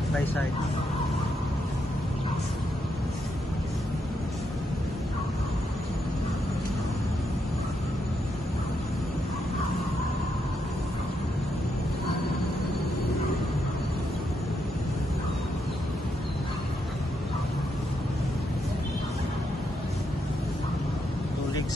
side by side.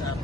up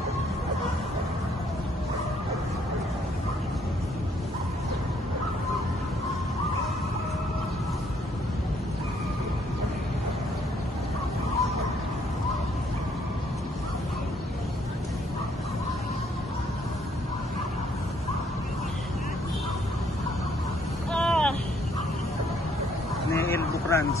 L. Bucrans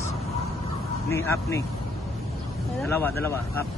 ni Apni. Dalawa, dalawa, Up.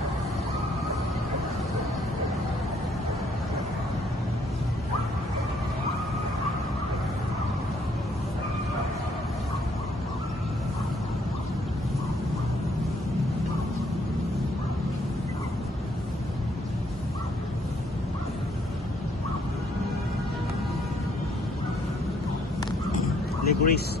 Libris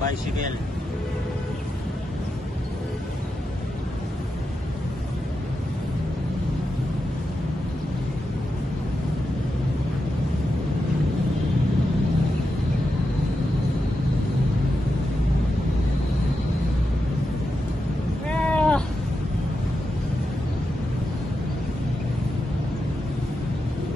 Байшевель.